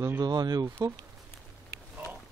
Lądowanie UFO?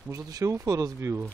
Może tu się UFO rozbiło.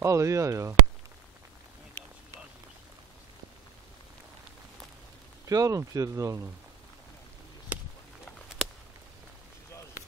Ale jaja. Piorun żarzysz.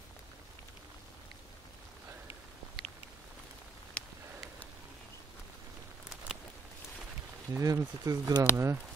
Nie wiemy co to jest grane.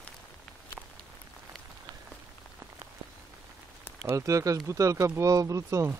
Ale tu jakaś butelka była obrócona.